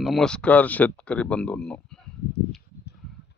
नमस्कार शेतकरी बंधूंनो.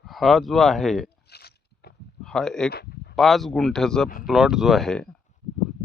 हा जो आहे हा एक पाच गुंठ्याचा प्लॉट जो आहे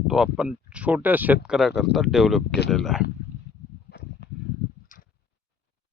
तो आपण छोट्या शेतकऱ्याकरता डेव्हलप केलेला आहे.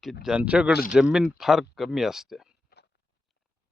की ज्यांच्याकडे जमीन फार कमी असते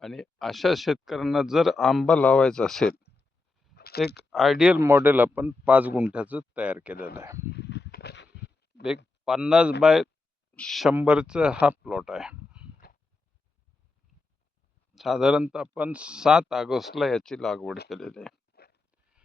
आणि अशा शेतकऱ्यांना जर आंबा लावायचा असेल तर एक आयडियल मॉडेल आपण पाच गुंठ्याचं तयार केलेलं आहे. एक पन्नास बाय शंभरचा हा प्लॉट आहे. साधारणतः आपण सात ऑगस्टला याची लागवड केलेली आहे.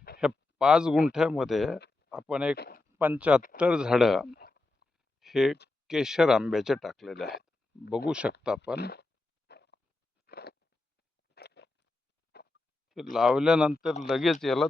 ह्या पाच गुंठ्यामध्ये आपण एक पंच्याहत्तर झाडं हे केशर आंब्याचे टाकलेले आहेत. बघू शकता आपण. लावल्यानंतर लगेच याला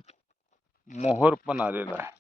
मोहर पण आलेला आहे.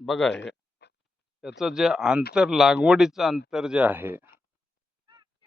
बघा हे त्याचं जे अंतर लागवडीचं अंतर जे आहे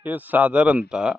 हे साधारणतः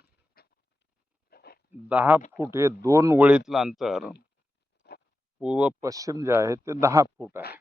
दहा फूट हे दोन ओळीतलं अंतर पूर्व पश्चिम जे आहे ते दहा फूट आहे.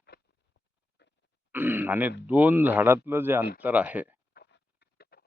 आणि दोन झाडातलं जे अंतर आहे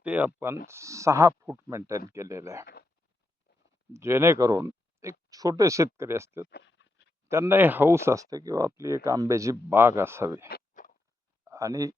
ते आपण सहा फूट मेंटेन केलेलं आहे. जेणेकरून एक छोटे शेतकरी असतात त्यांनाही हौस असते किंवा आपली एक आंब्याची बाग असावी. आणि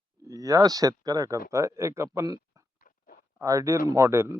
या शेतकऱ्याकरता एक आपण आयडियल मॉडेल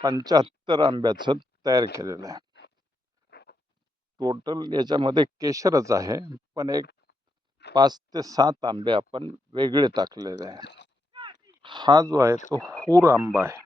पंच्याहत्तर आंब्याचं तयार केलेलं आहे. टोटल याच्यामध्ये केशरच आहे पण एक पाच ते सात आंबे आपण वेगळे टाकलेले आहे हा जो आहे तो हूर आंबा आहे.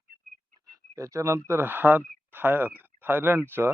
त्याच्यानंतर हा थाय थायलंडचा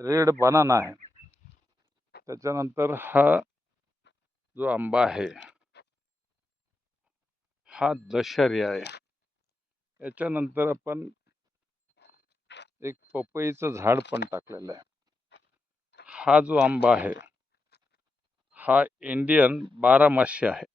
रेड बनाना आहे त्याच्यानंतर हा जो आंबा आहे हा दशहरी आहे। याच्यानंतर आपण एक पपईचं झाड पण टाकलेलं आहे। हा जो आंबा आहे हा इंडियन बारामाशी आहे।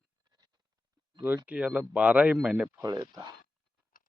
जो की याला बाराही महिने फळ येतं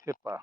हे पहा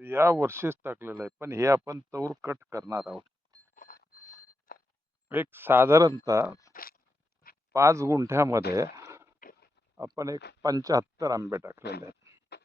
या वर्षीच टाकलेलं आहे पण हे आपण तौर कट करणार आहोत। एक साधारणतः पाच गुंठ्यामध्ये आपण एक पंच्याहत्तर आंबे टाकलेले आहेत.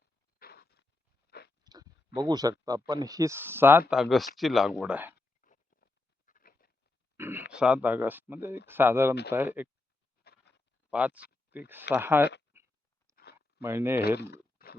बघू शकता आपण ही सात ऑगस्टची लागवड आहे. सात ऑगस्टमध्ये म्हणजे एक साधारणतः एक पाच ते सहा महिने हे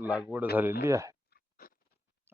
लागवड झालेली आहे.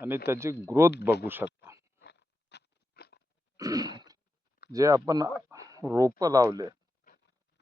आणि त्याची ग्रोथ बघू शकता. जे आपण रोपं लावले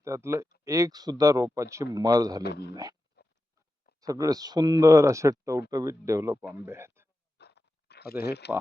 त्यातलं एक सुद्धा रोपाची मर झालेली नाही. सगळे सुंदर असे टवटवीत डेव्हलप आंबे आहेत. आता हे पहा.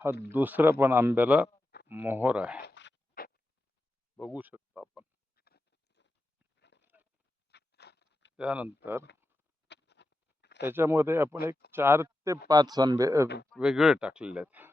हा दुसरा पण आंब्याला मोहर आहे. बघू शकता आपण. त्यानंतर त्याच्यामध्ये आपण एक चार ते पाच आंबे वेगळे टाकलेले आहेत.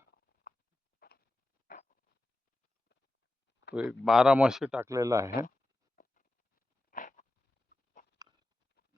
तो एक बारामाशी टाकलेला आहे.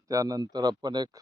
त्यानंतर आपण एक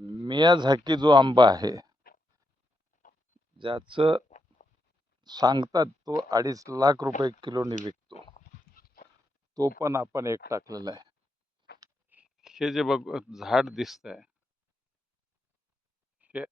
मियाझाकी जो आंबा आहे ज्याचं सांगतात तो अडीच लाख रुपये किलोने विकतो. तो पण आपण एक टाकलेला आहे. हे जे बघ झाड दिसतंय हे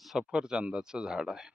सफरचंदाचं झाड आहे.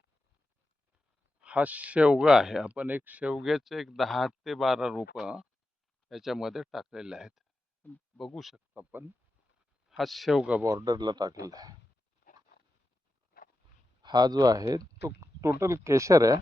हा शेवगा आहे. आपण एक शेवग्याचे एक दहा ते बारा रोपं याच्यामध्ये टाकलेले आहेत. बघू शकता आपण. हा शेवगा बॉर्डरला टाकलेला आहे. हा जो आहे तो टोटल केशर आहे.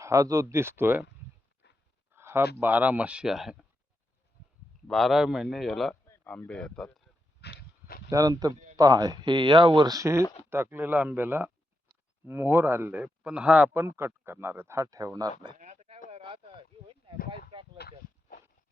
हा जो दिसतोय हा बारामाशी आहे. बारा महिने याला आंबे येतात. त्यानंतर पहा हे या वर्षी टाकलेल्या आंब्याला मोहर आलेले पण हा आपण कट करणार आहेत हा ठेवणार नाही.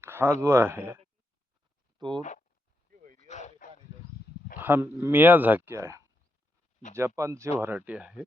हा जो आहे तो हा मियाझाकी आहे जपानची व्हरायटी आहे.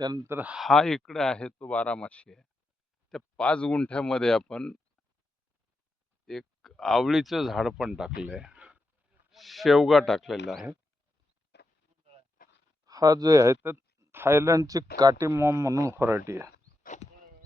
त्यानंतर हा इकडे आहे तो बारामाशी आहे. त्या पाच गुंठ्यामध्ये आपण एक आवळीचं झाड पण टाकलं आहे शेवगा टाकलेला आहे. हा जो आहे तर थायलंडची काटीमॉम म्हणून व्हरायटी आहे.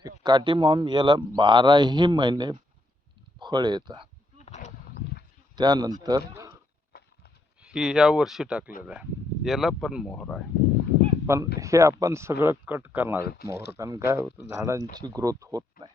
हे काटीमॉम याला बाराही महिने फळ येतात. त्यानंतर ही या वर्षी टाकलेलं आहे. याला पण मोहर आहे. पण हे आपण सगळं कट करणार आहेत मोहर कारण काय होतं झाडांची ग्रोथ होत नाही.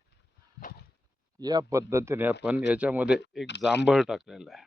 या पद्धतीने आपण याच्यामध्ये एक जांभळ टाकलेलं आहे.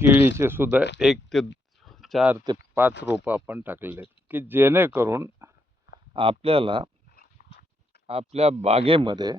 केळीचे सुद्धा एक ते चार ते पाच रोपं आपण टाकलेले आहेत की जेणेकरून आपल्याला आपल्या बागेमध्ये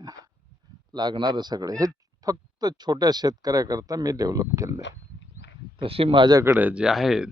लागणारं सगळं हे फक्त छोट्या शेतकऱ्याकरता मी डेव्हलप केलं आहे. तशी माझ्याकडे जे आहेत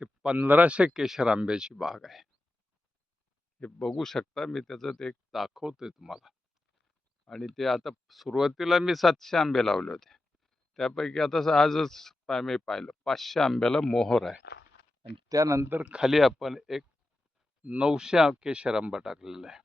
ते पंधराशे केशर आंब्याची बाग आहे. हे बघू शकता मी त्याचं ते एक दाखवतोय तुम्हाला. आणि ते आता सुरुवातीला मी सातशे आंबे लावले होते. त्यापैकी आता आजच मी पाहिलं पाचशे आंब्याला मोहर आहे. आणि त्यानंतर खाली आपण एक नऊशे केशर आंबा टाकलेला आहे.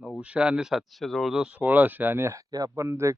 नऊशे आणि सातशे जवळजवळ सोळाशे आणि हे आपण जे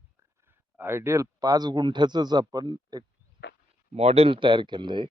आयडियल पाच गुंठ्याचंच आपण एक मॉडेल तयार केलं आहे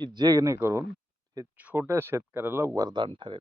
की जेणेकरून हे छोट्या शेतकऱ्याला वरदान ठरेल.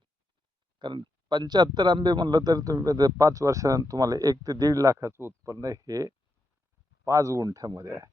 कारण पंच्याहत्तर आंबे म्हणलं तर तुम्ही पाच वर्षानंतर तुम्हाला एक ते दीड लाखाचं उत्पन्न हे पाच गुंठ्यामध्ये आहे.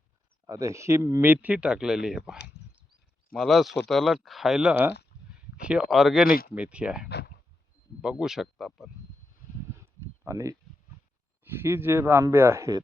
आता ही मेथी टाकलेली आहे पहा. मला स्वतःला खायला ही ऑर्गॅनिक मेथी आहे. बघू शकता आपण. आणि ही जे आंबे आहेत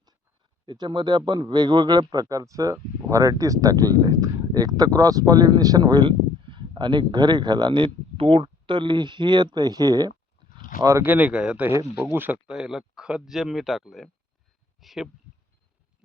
याच्यामध्ये आपण वेगवेगळ्या प्रकारचं व्हरायटीज टाकलेले आहेत. एक तर क्रॉस पॉलिनेशन होईल आणि घरी खायला. आणि टोटली ही आता हे ऑर्गॅनिक आहे. आता हे बघू शकता याला खत जे मी टाकलं आहे हे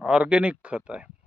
ऑर्गॅनिक खत आहे.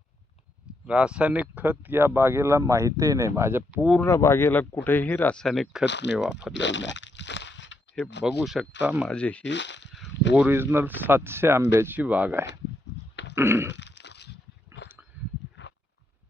रासायनिक खत या बागेला माहितीही नाही. माझ्या पूर्ण बागेला कुठेही रासायनिक खत मी वापरलेलं नाही. हे बघू शकता माझी ही ओरिजिनल सातशे आंब्याची बाग आहे.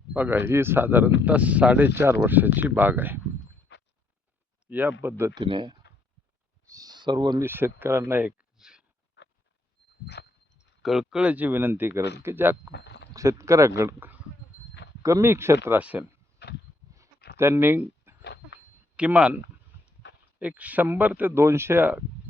बघा ही साधारणतः साडेचार वर्षाची बाग आहे. या पद्धतीने सर्व मी शेतकऱ्यांना एक कळकळीची विनंती करेन की ज्या शेतकऱ्याकडं कमी क्षेत्र असेल त्यांनी किमान एक शंभर ते दोनशे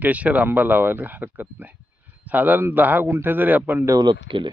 केशर आंबा लावायला हरकत नाही. साधारण दहा गुंठे जरी आपण डेव्हलप केले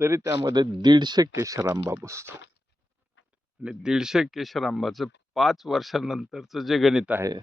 तरी त्यामध्ये दीडशे केशर आंबा बसतो. आणि दीडशे केशर आंबाचं पाच वर्षानंतरचं जे गणित आहे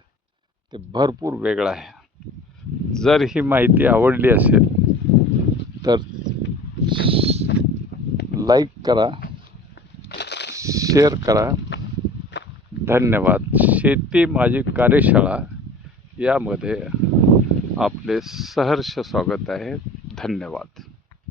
ते भरपूर वेगळं आहे. जर ही माहिती आवडली असेल तर लाईक करा. शेअर करा. धन्यवाद. शेती माझी कार्यशाळा यामध्ये आपले सहर्ष स्वागत आहे. धन्यवाद.